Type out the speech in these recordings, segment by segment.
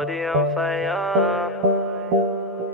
body on fire.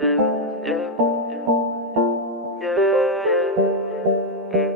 Yeah, yeah, yeah,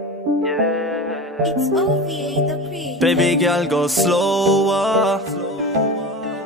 yeah. It's OVA the creator. Baby girl, go slower.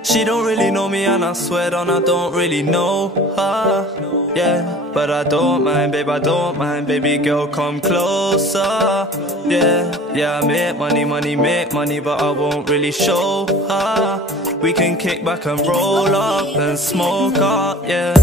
She don't really know me, and I swear on I don't really know her. Yeah, but I don't mind, babe, I don't mind. Baby girl, come closer. Yeah, yeah, I make money, money, make money, but I won't really show her. We can kick back and roll up and smoke up, yeah.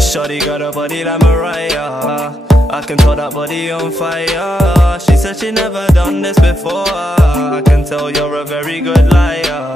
Shawty got a body like Mariah. I can tell that body on fire. She said she never done this before. I can tell you're a very good liar.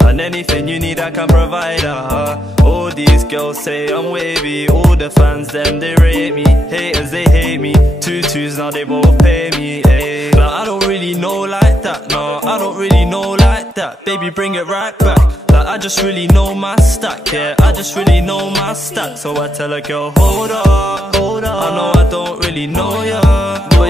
And anything you need, I can provide her. All these girls say I'm wavy. All the fans, them, they rate me. Haters, they hate me. Two twos, now they both pay me. Eh. Ayy. Like, I don't really know like that. No, I don't really know like that. Baby, bring it right back. Like, I just really know my stack, yeah. I just really know my stack. So I tell a girl, hold up, hold up. I know I don't really know ya. But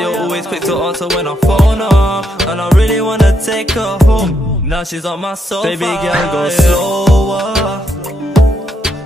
you're always quick to answer when I phone up. And I really wanna take her home. Now she's on my sofa. Baby girl, go slower.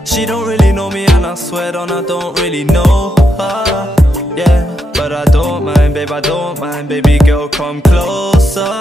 She don't really know me, and I swear on I don't really know her. Yeah, but I don't mind, babe, I don't mind. Baby girl, come closer.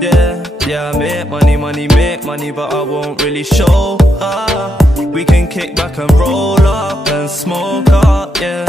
Yeah, yeah, I make money, money, make money, but I won't really show her. We can kick back and roll up and smoke up, yeah.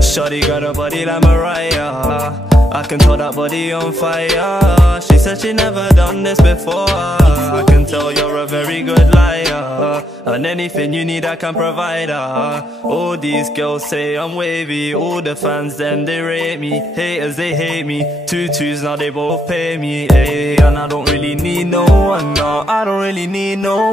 Shawty got a body like Mariah. I can tell that body on fire. She said she never done this before. I can tell you're a very good liar. And anything you need, I can provide her. All these girls say I'm wavy. All the fans, then they rate me. Haters, they hate me. Two twos, now they both pay me. Ayy, and I don't really need no one, no. I don't really need no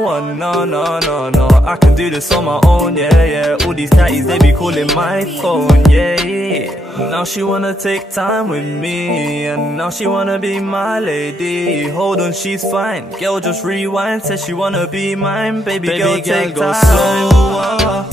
one, no, no, no, no. I can do this on my own, yeah, yeah. All these tatties, they be calling my phone, yeah, yeah. Now she wanna take time with me, and now she wanna be my lady. Hold on, she's fine. Girl, just rewind. Says she wanna be mine, baby, Baby girl, take go slower.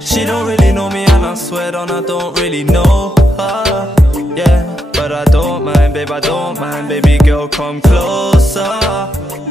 She don't really know me, and I swear on I don't really know her. Yeah, but I don't mind, babe, I don't mind. Baby girl, come closer.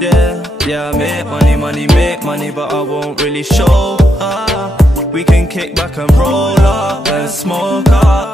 Yeah, yeah, I make money, money, make money, but I won't really show her. We can kick back and roll up and smoke up,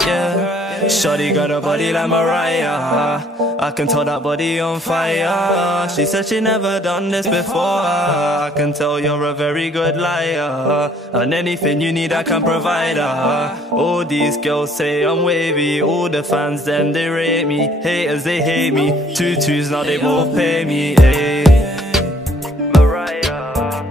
Shawty got a body like Mariah. I can tell that body on fire. She said she never done this before. I can tell you're a very good liar. And anything you need, I can provide her. All these girls say I'm wavy. All the fans, them, they rate me. Haters, they hate me. Two twos, now they both pay me.